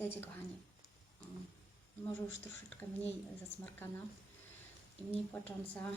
Witajcie kochani. Może już troszeczkę mniej zasmarkana i mniej płacząca,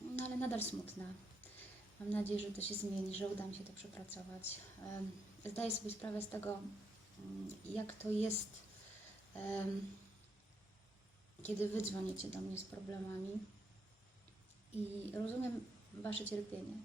no ale nadal smutna. Mam nadzieję, że to się zmieni, że uda mi się to przepracować. Zdaję sobie sprawę z tego, mm, jak to jest, kiedy Wy dzwonicie do mnie z problemami i rozumiem Wasze cierpienie.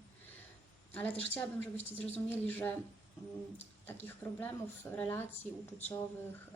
Ale też chciałabym, żebyście zrozumieli, że takich problemów, relacji uczuciowych,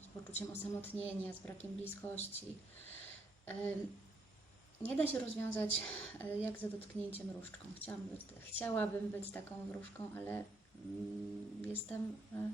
z poczuciem osamotnienia, z brakiem bliskości, nie da się rozwiązać e, jak za dotknięciem różdżką. Chciałam być, chciałabym być taką wróżką, ale mm, jestem e,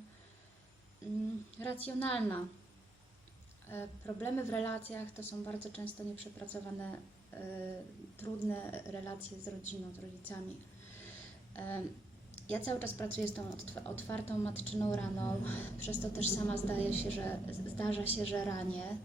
mm, racjonalna. E, Problemy w relacjach to są bardzo często nieprzepracowane, trudne relacje z rodziną, z rodzicami. Ja cały czas pracuję z tą otw- otwartą matczyną raną, przez to też sama zdaje się, że zdarza się, że ranię.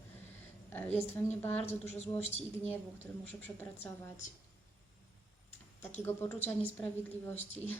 E, Jest we mnie bardzo dużo złości i gniewu, który muszę przepracować. Takiego poczucia niesprawiedliwości.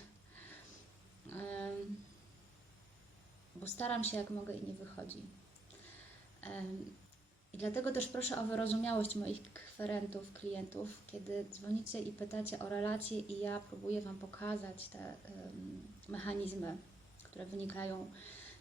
Bo staram się jak mogę i nie wychodzi. I dlatego też proszę o wyrozumiałość moich kwerentów, klientów, kiedy dzwonicie i pytacie o relacje i ja próbuję Wam pokazać te em, mechanizmy, które wynikają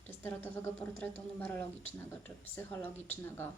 czy z tarotowego portretu numerologicznego, czy psychologicznego,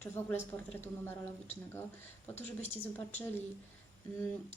czy w ogóle z portretu numerologicznego, po to, żebyście zobaczyli, mm,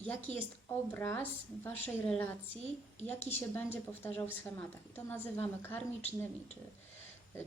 jaki jest obraz Waszej relacji jaki się będzie powtarzał w schematach. I to nazywamy karmicznymi, czy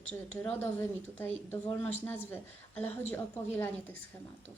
czy, czy rodowymi, tutaj dowolność nazwy, ale chodzi o powielanie tych schematów.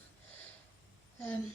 Em,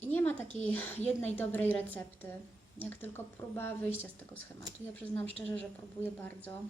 I nie ma takiej jednej dobrej recepty, jak tylko próba wyjścia z tego schematu. Ja przyznam szczerze, że próbuję bardzo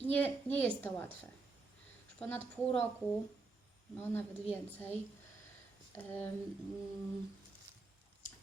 i nie, nie jest to łatwe. Już ponad pół roku, no nawet więcej,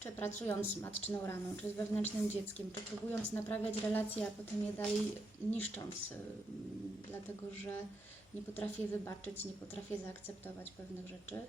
czy pracując z matczyną raną, czy z wewnętrznym dzieckiem, czy próbując naprawiać relacje, a potem je dalej niszcząc, ym, dlatego że nie potrafię wybaczyć, nie potrafię zaakceptować pewnych rzeczy.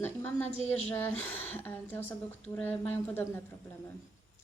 No i mam nadzieję, że e, te osoby, które mają podobne problemy,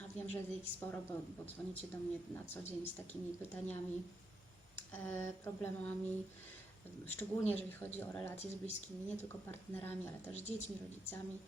a wiem, że jest ich sporo, bo, bo dzwonicie do mnie na co dzień z takimi pytaniami, e, problemami, szczególnie jeżeli chodzi o relacje z bliskimi, nie tylko partnerami, ale też dziećmi, rodzicami.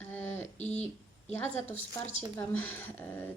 E, I ja za to wsparcie Wam e,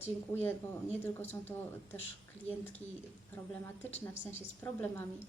dziękuję, bo nie tylko są to też klientki problematyczne, w sensie z problemami,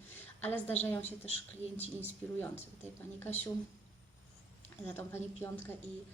ale zdarzają się też klienci inspirujący. Tutaj Pani Kasiu, za tą Pani piątkę i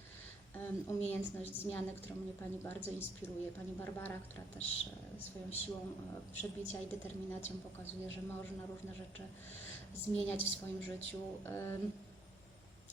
umiejętność zmiany, którą mnie Pani bardzo inspiruje. Pani Barbara, która też e, swoją siłą przebicia i determinacją pokazuje, że można różne rzeczy zmieniać w swoim życiu.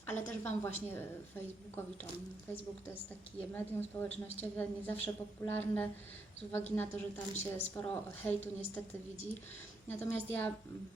Ale też Wam właśnie e, Facebookowiczom. Facebook to jest takie medium społecznościowe, nie zawsze popularne, z uwagi na to, że tam się sporo hejtu niestety widzi. Natomiast ja mm,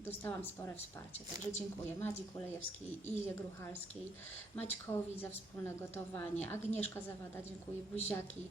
dostałam spore wsparcie, także dziękuję Madzi Kulejewskiej, Izie Gruchalskiej, Maćkowi za wspólne gotowanie, Agnieszka Zawada, dziękuję, Buziaki,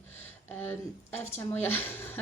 Ewcia, moja,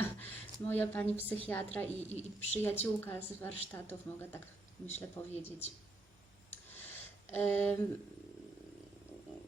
moja pani psychiatra i, i, i przyjaciółka z warsztatów, mogę tak myślę powiedzieć.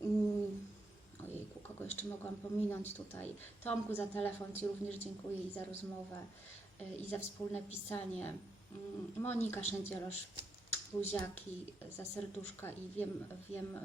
Mm, Ojejku, kogo jeszcze mogłam pominąć tutaj? Tomku za telefon Ci również dziękuję i za rozmowę y, i za wspólne pisanie. Mm, Monika Szędzielosz, buziaki za serduszka i wiem, wiem, y,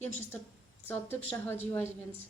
wiem przez to, co Ty przechodziłaś, więc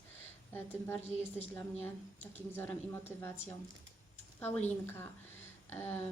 tym bardziej jesteś dla mnie takim wzorem i motywacją. Paulinka,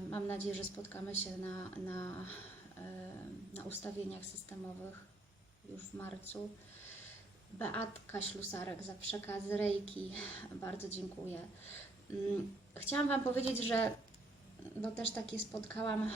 mam nadzieję, że spotkamy się na, na, na ustawieniach systemowych już w marcu. Beatka Ślusarek za przekaz Rejki, bardzo dziękuję. Mm, Chciałam Wam powiedzieć, że bo też takie spotkałam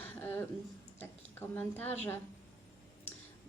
takie komentarze,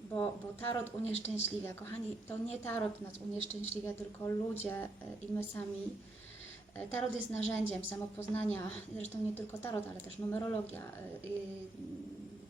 bo, bo tarot unieszczęśliwia. Kochani, to nie tarot nas unieszczęśliwia, tylko ludzie e, i my sami. E, Tarot jest narzędziem samopoznania, zresztą nie tylko tarot, ale też numerologia e,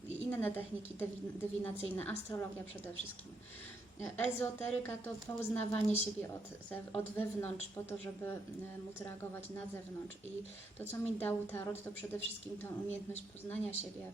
inne techniki dywinacyjne, astrologia przede wszystkim. Ezoteryka to poznawanie siebie od, od wewnątrz, po to, żeby e, móc reagować na zewnątrz. I to, co mi dał tarot, to przede wszystkim tą umiejętność poznania siebie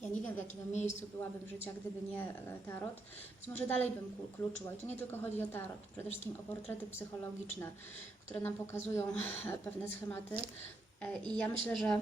Ja nie wiem, w jakim miejscu byłabym życia, gdyby nie e, tarot. Być może dalej bym kluczyła. I tu nie tylko chodzi o tarot, przede wszystkim o portrety psychologiczne, które nam pokazują e, pewne schematy. E, I ja myślę, że e,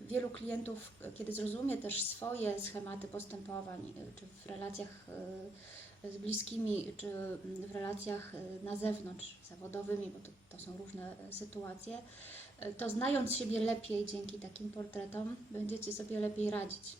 wielu klientów, e, kiedy zrozumie też swoje schematy postępowań, e, czy w relacjach e, z bliskimi, czy w relacjach e, na zewnątrz, zawodowymi, bo to, to są różne e, sytuacje, e, to znając siebie lepiej dzięki takim portretom, będziecie sobie lepiej radzić.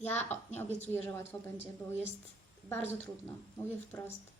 Ja nie obiecuję, że łatwo będzie, bo jest bardzo trudno. Mówię wprost.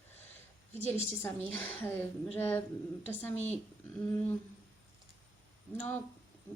Widzieliście sami, e, że czasami mm,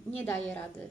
nie daje rady.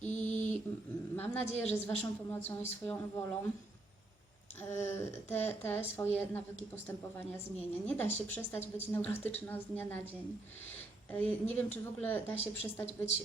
I mam nadzieję, że z Waszą pomocą i swoją wolą y, te, te swoje nawyki postępowania zmienię. Nie da się przestać być neurotyczną z dnia na dzień. Y, Nie wiem, czy w ogóle da się przestać być y,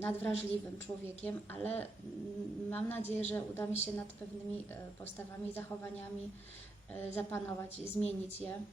nadwrażliwym człowiekiem, ale mm, mam nadzieję, że uda mi się nad pewnymi postawami, zachowaniami zapanować, zmienić je.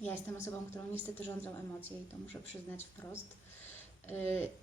Ja jestem osobą, którą niestety rządzą emocje i to muszę przyznać wprost.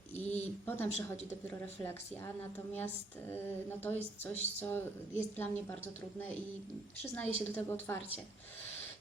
I potem przychodzi dopiero refleksja, natomiast y, no to jest coś, co jest dla mnie bardzo trudne i przyznaję się do tego otwarcie.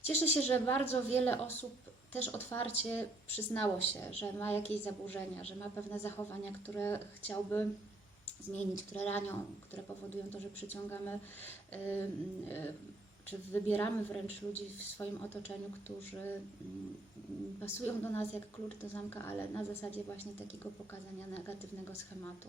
Cieszę się, że bardzo wiele osób też otwarcie przyznało się, że ma jakieś zaburzenia, że ma pewne zachowania, które chciałby zmienić, które ranią, które powodują to, że przyciągamy y, y, czy wybieramy wręcz ludzi w swoim otoczeniu, którzy mm, pasują do nas jak klucz do zamka, ale na zasadzie właśnie takiego pokazania negatywnego schematu.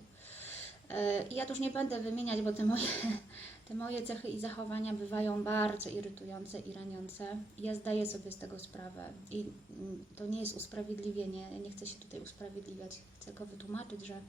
E, I ja już nie będę wymieniać, bo te moje, te moje cechy i zachowania bywają bardzo irytujące i raniące. Ja zdaję sobie z tego sprawę. I mm, to nie jest usprawiedliwienie. Ja nie chcę się tutaj usprawiedliwiać. Chcę tylko wytłumaczyć, że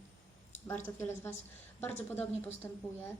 bardzo wiele z Was bardzo podobnie postępuje.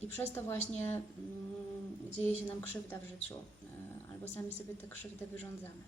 I przez to właśnie mm, dzieje się nam krzywda w życiu, y, albo sami sobie tę krzywdę wyrządzamy.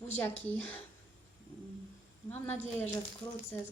Buziaki, mm, mam nadzieję, że wkrótce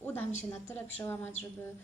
uda mi się na tyle przełamać, żeby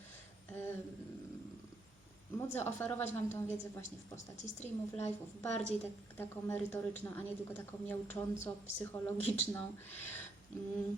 móc zaoferować Wam tą wiedzę właśnie w postaci streamów, live'ów, bardziej tak, taką merytoryczną, a nie tylko taką miaucząco, psychologiczną. Ym,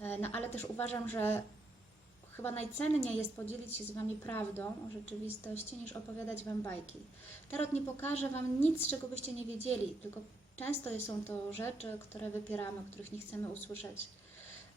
e, No ale też uważam, że chyba najcenniej jest podzielić się z Wami prawdą o rzeczywistości, niż opowiadać Wam bajki. Tarot nie pokaże Wam nic, czego byście nie wiedzieli, tylko często są to rzeczy, które wypieramy, których nie chcemy usłyszeć.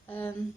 Em,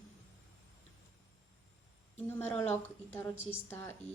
I numerolog, i tarocista, i,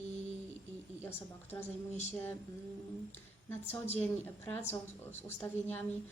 i, i osoba, która zajmuje się mm, na co dzień pracą z, z ustawieniami,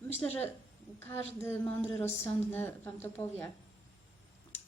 myślę, że każdy mądry, rozsądny Wam to powie.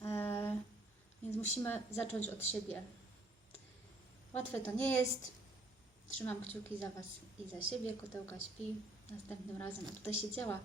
E, więc musimy zacząć od siebie. Łatwe to nie jest. Trzymam kciuki za Was i za siebie. Kotełka śpi. Następnym razem, a tutaj siedziała,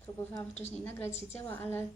próbowałam wcześniej nagrać, siedziała, ale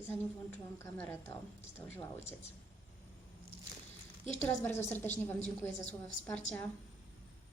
zanim włączyłam kamerę, to zdążyła uciec. Jeszcze raz bardzo serdecznie Wam dziękuję za słowa wsparcia.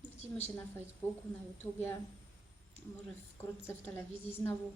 Widzimy się na Facebooku, na YouTubie, może wkrótce w telewizji znowu.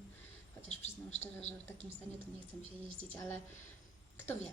Chociaż przyznam szczerze, że w takim stanie to nie chce mi się jeździć, ale kto wie.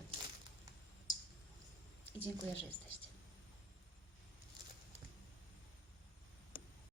I dziękuję, że jesteście.